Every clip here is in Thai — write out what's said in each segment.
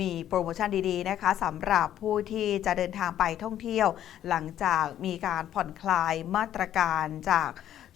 มีโปรโมชั่นดีๆนะคะสำหรับผู้ที่จะเดินทางไปท่องเที่ยว หลังจากมีการผ่อนคลายมาตรการจาก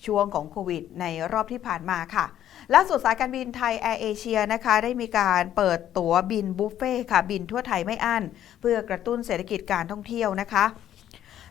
ช่วงของโควิดในรอบที่ผ่านมาค่ะล่าสุดสายการบินไทยแอร์เอเชียนะคะได้มีการเปิดตั๋วบินบุฟเฟ่ค่ะ บินทั่วไทยไม่อั้น เพื่อกระตุ้นเศรษฐกิจการท่องเที่ยวนะคะ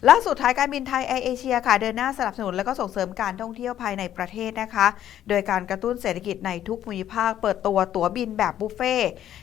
ล่าสุดท้ายการบินไทยแอร์เอเชียค่ะ เดินหน้าสนับสนุนและก็ส่งเสริมการท่องเที่ยวภายในประเทศนะคะ โดยการกระตุ้นเศรษฐกิจในทุกภูมิภาคเปิดตัวตั๋วบินแบบบุฟเฟ่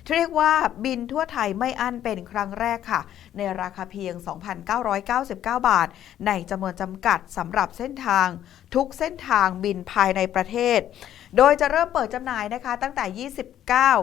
ที่เรียกว่าบินทั่วไทยไม่อั้นเป็นครั้งแรกค่ะ ในราคาเพียง 2,999 บาท ในจำนวนจำกัดสำหรับเส้นทาง ทุกเส้นทางบินภายในประเทศ โดยจะเริ่มเปิดจำหน่ายนะคะ ตั้งแต่ 29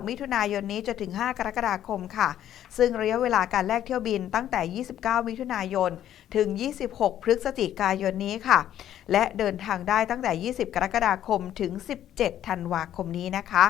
มิถุนายนนี้จนถึง 5 กรกฎาคมค่ะ ซึ่งระยะเวลาการแลกเที่ยวบินตั้งแต่ 29 มิถุนายน ถึง 26 พฤศจิกายนนี้ค่ะ และเดินทางได้ตั้งแต่ 20 กรกฎาคมถึง 17 ธันวาคมนี้นะคะ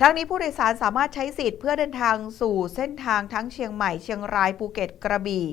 ทั้งนี้ผู้โดยสารสามารถใช้สิทธิ์เพื่อเดินทางสู่เส้นทางทั้งเชียงใหม่เชียงรายภูเก็ตกระบี่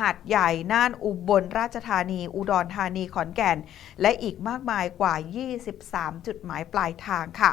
หาดใหญ่น่านอุบลราชธานี อุดรธานีขอนแก่น และอีกมากมายกว่า 23 จุดหมายปลายทางค่ะ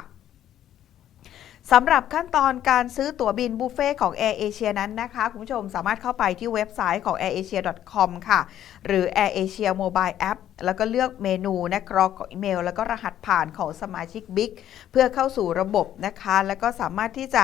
สำหรับขั้นตอนการซื้อตั๋วบินบุฟเฟ่ของ Air Asia นั้นนะคะ คุณผู้ชมสามารถเข้าไปที่เว็บไซต์ของ airasia.com ค่ะ หรือ Air Asia Mobile App แล้วก็เลือกเมนูนะกรอกอีเมล แล้วก็รหัสผ่านของสมาชิก Big เพื่อเข้าสู่ระบบนะคะ แล้วก็สามารถที่จะ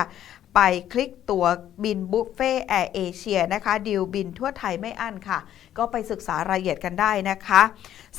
ไปคลิกตั๋วบินบุฟเฟ่แอร์เอเชียนะคะดีลบินทั่วไทยไม่อั้นค่ะ ก็ไปศึกษารายละเอียดกันได้นะคะ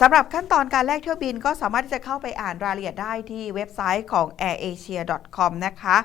สำหรับขั้นตอนการแลกเที่ยวบินก็สามารถที่จะเข้าไปอ่านรายละเอียดได้ที่เว็บไซต์ของ airasia.com นะคะ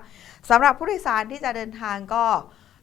สำหรับผู้โดยสารที่จะเดินทางก็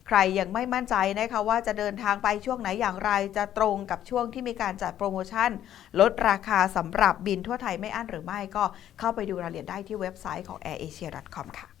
ใครยังไม่มั่นใจนะคะว่าจะเดินทางไปช่วงไหนอย่างไรจะตรงกับช่วงที่มีการจัดโปรโมชั่น ลดราคาสำหรับบินทั่วไทยไม่อั้นหรือไม่ก็เข้าไปดูรายละเอียดได้ที่เว็บไซต์ของ airasia.com ค่ะ